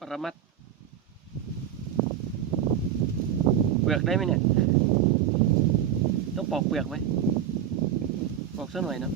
ปรมัดเปลือกได้ไหมเนี่ย ต้องปอกเปลือกไหมปอกสักหน่อยเนาะ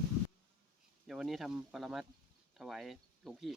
เดี๋ยววันนี้ทำปรมัดถวายหลวงพี่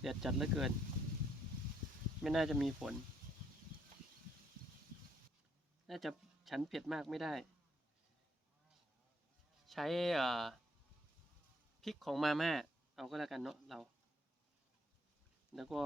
แดดจัดเหลือเกิน ไม่น่าจะมีฝน น่าจะฉันเผ็ดมากไม่ได้ ใช้พริกของมาม่า เอาก็แล้วกันเนาะเรา แล้วก็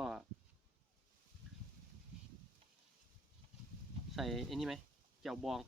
ใส่ไอ้นี่ไหมเจียวบอง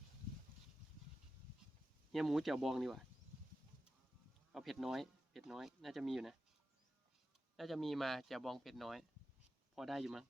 เนี่ยหมูเจียวบองดีกว่า เอาเผ็ดน้อย เผ็ดน้อย น่าจะมีอยู่นะ น่าจะมีมาเจียวบองเผ็ดน้อย พอได้อยู่มั้ง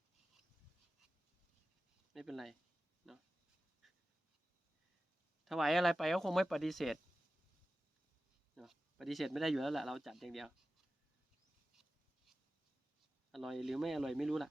ไม่เป็นไรเนาะ ถวายอะไรไปก็คงไม่ปฏิเสธเนาะปฏิเสธไม่ได้อยู่แล้วแหละเราจัดอย่างเดียว อร่อยหรือไม่อร่อยไม่รู้ล่ะ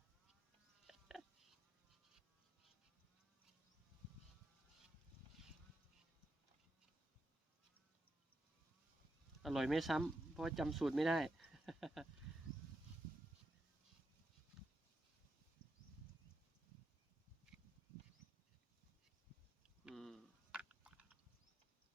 อร่อยไม่ซ้ำเพราะจำสูตรไม่ได้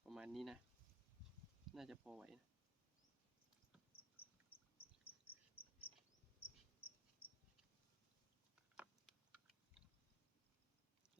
ประมาณนี้นะ น่าจะพอไหวนะ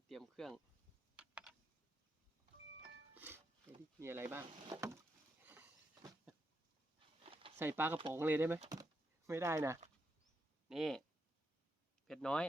เตรีย มเครื่องมีอะไรบ้าง ใส่ปลากระป๋องเลยได้ไหม ไม่ได้นะ นี่ เผ็ดน้อย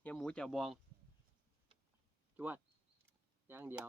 เฮียหมูแจ่วบองจวดย่างเดียว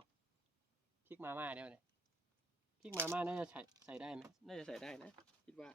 พริกมาม่าเดียวเนี่ยพริกมาม่าน่าจะใส่ใส่ได้ไหมน่าจะใส่ได้นะ คิดว่า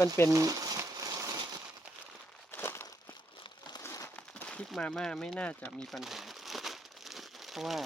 มันเป็น ริกมาม่าไม่น่าจะมีปัญหา เพราะว่า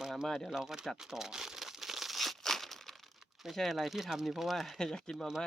มาม่าเดี๋ยวเราก็จัดต่อ ไม่ใช่อะไรที่ทำนี่เพราะว่า อยากกินมาม่า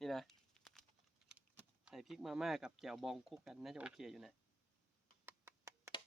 นี่นะ ใส่พริกมาม่ากับแจ่วบองคลุกกันน่าจะโอเคอยู่นะ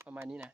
ประมาณนี้นะ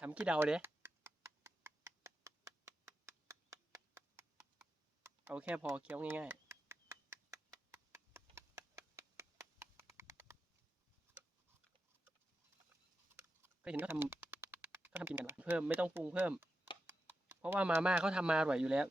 ทำขี้เดาเด้ เอาแค่พอเคี้ยวง่ายๆก็เห็นเขาทำเขาทำกินกันวะเพิ่มไม่ต้องปรุงเพิ่ม เพราะว่ามาม่าเขาทำมาอร่อยอยู่แล้ว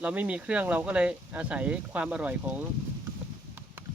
เราไม่มีเครื่องเราก็เลยอาศัยความอร่อยของ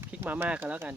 พริกมาม่ากันแล้วกัน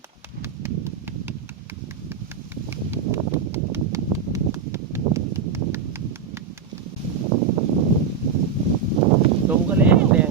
ลมก็แรงแรง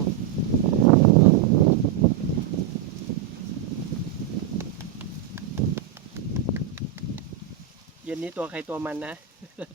เย็ นนี้ตัวใครตัวมันนะ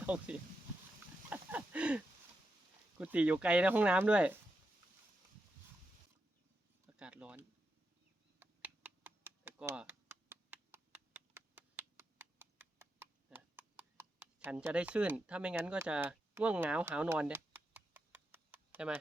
ต้องเสียกุฏิอยู่ไกลนะห้องน้ำด้วย อากาศร้อน แล้วก็ ฉันจะได้ซื่น ถ้าไม่งั้นก็จะง่วงเหงาหาวนอนเด้ใช่ไหม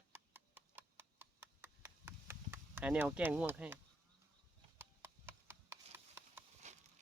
หาแนวแก้ง่วงให้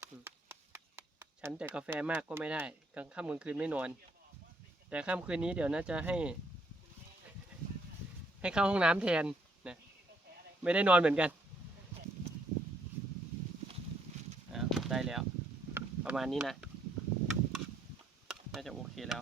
อืม ฉันแต่กาแฟมากก็ไม่ได้กลางค่ำกลางคืนไม่นอน แต่ค่ำคืนนี้เดี๋ยวน่าจะให้ ให้เข้าห้องน้ำแทนนะไม่ได้นอนเหมือนกันได้แล้ว ประมาณนี้นะ น่าจะโอเคแล้ว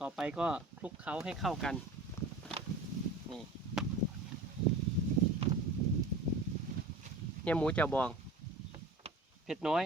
ต่อไปก็คลุกเคล้าให้เข้ากัน นี่ เนี่ยหมูจะบอง เผ็ดน้อย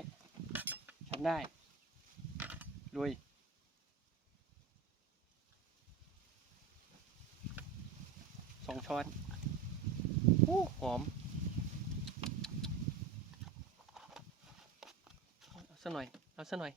ทำได้ลุยสองช้อนโอ้หอมเอาซะหน่อย เอาซะหน่อย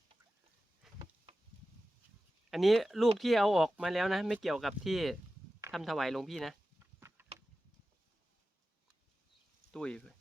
อันนี้ลูกที่เอาออกมาแล้วนะ ไม่เกี่ยวกับที่ทำถวายหลวงพี่นะ ตุ้ยเลย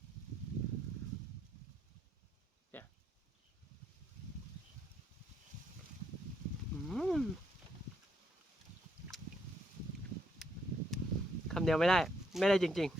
คำเดียวไม่ได้ ไม่ได้จริง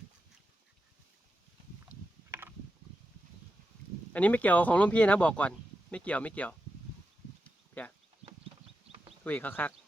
อันนี้ไม่เกี่ยวของหลุงพี่นะบอกก่อน ไม่เกี่ยวไม่เกี่ยวเพียคุยคักๆ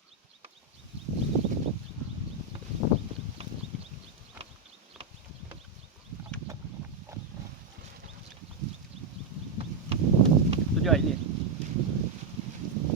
สุดยอดอีก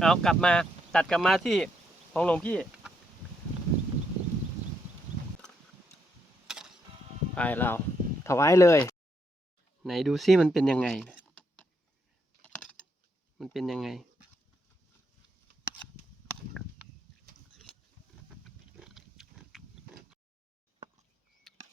เอากลับมา ตัดกลับมาที่ของหลวงพี่ ไปเราถวายเลย ไหนดูซิมันเป็นยังไง มันเป็นยังไง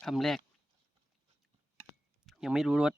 คำแรก ยังไม่รู้รส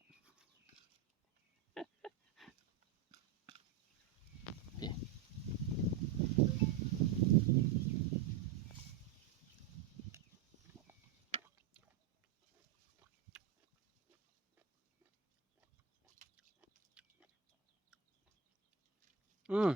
อืม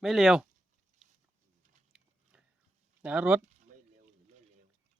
ไม่เร็ว นะรถ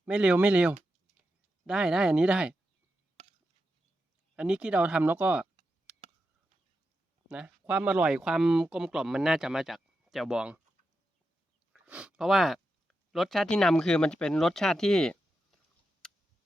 ไม่เร็วไม่เร็ว ได้ได้อันนี้ได้ อันนี้ที่เราทำแล้วก็ นะ ความอร่อยความกลมกล่อมมันน่าจะมาจากแจ่วบอง เพราะว่ารสชาติที่นำคือมันจะเป็นรสชาติที่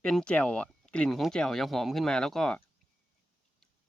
เป็นแจ่วอะกลิ่นของแจ่วยังหอมขึ้นมา แล้วก็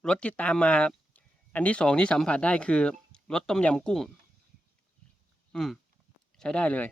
รสที่ตามมา อันที่สองที่สัมผัสได้คือ รสต้มยำกุ้ง อืม ใช้ได้เลย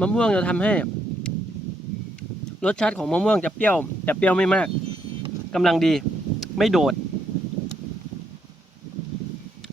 มะม่วงจะทำให้ รสชาติของมะม่วงจะเปรี้ยวแต่เปรี้ยวไม่มากกำลังดี ไม่โดด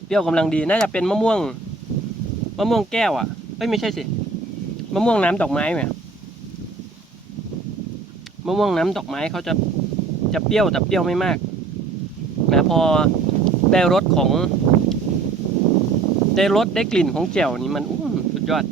เปรี้ยวกำลังดี น่าจะเป็นมะม่วง มะม่วงแก้วอะเอ้ยไม่ใช่สิ มะม่วงน้ำดอกไม้ไหม มะม่วงน้ำดอกไม้เขาจะจะเปรี้ยวแต่เปรี้ยวไม่มากนะพอได้รสของได้รสได้กลิ่นของแจ่วนี่มันอู้สุดยอด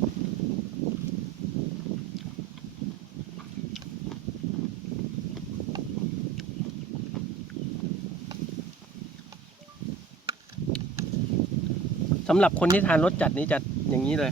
สำหรับคนที่ทานรสจัดนี้จะอย่างนี้เลย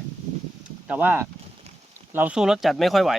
แต่ว่าเราสู้รสจัดไม่ค่อยไหว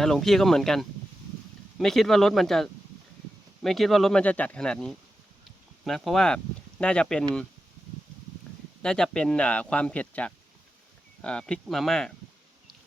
นะหลวงพี่ก็เหมือนกัน ไม่คิดว่ารสมันจะ ไม่คิดว่ารสมันจะจัดขนาดนี้นะเพราะว่าน่าจะเป็น น่าจะเป็นความเผ็ดจากพริกมาม่า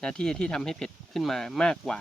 นะที่ที่ทำให้เผ็ดขึ้นมามากกว่า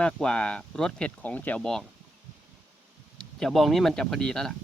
มากกว่ารสเผ็ดของแจ่วบองแจ่วบองนี่มันจะพอดีแล้วล่ะ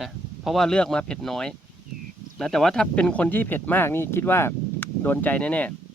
นะเพราะว่าเลือกมาเผ็ดน้อยนะแต่ว่าถ้าเป็นคนที่เผ็ดมากนี่คิดว่าโดนใจแน่ๆ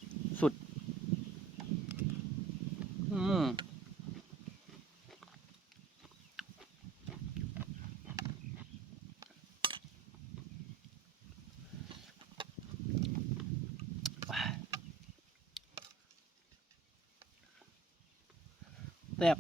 ซ่บ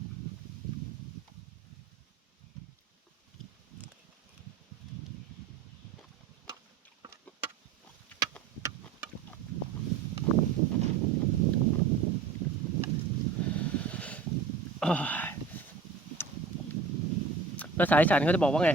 ภาษาอีสานเขาจะบอกว่าไง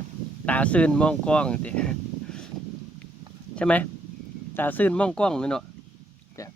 ตาซื่นมองกล้องติใช่ไหมตาซื่นมองกล้องนี่เนาะเดี๋ยว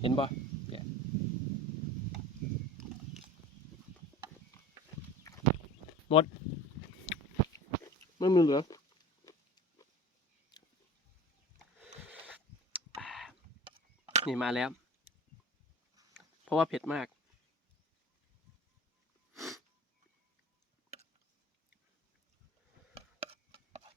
เห็นบ่เดี๋ยว หมด ไม่มีเหลือ นี่มาแล้ว เพราะว่าเผ็ดมาก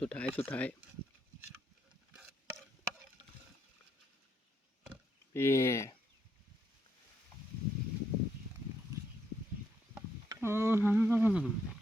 สุดท้าย สุดท้ายเย่อืม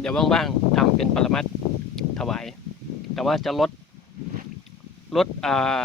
เดี๋ยวว่างๆทำเป็นปรมัดถวาย แต่ว่าจะลดลดอ่า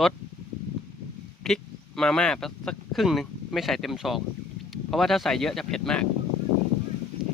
ลดพริกมาม่าสักครึ่งหนึ่งไม่ใส่เต็มซอง เพราะว่าถ้าใส่เยอะจะเผ็ดมาก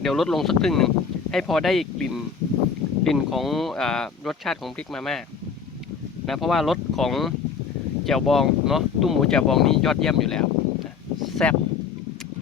เดี๋ยวลดลงสักครึ่งหนึ่งให้พอได้กลิ่นกลิ่นของอรสชาติของพริกมาม่านะเพราะว่ารสของแจ่วบองเนาะตุ้มหมูแจ่วบองนี่ยอดเยี่ยมอยู่แล้วแซ่บ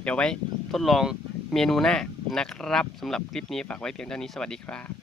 เดี๋ยวไว้ทดลอง เมนูหน้านะครับสำหรับคลิปนี้ฝากไว้เพียงเท่านี้สวัสดีครับ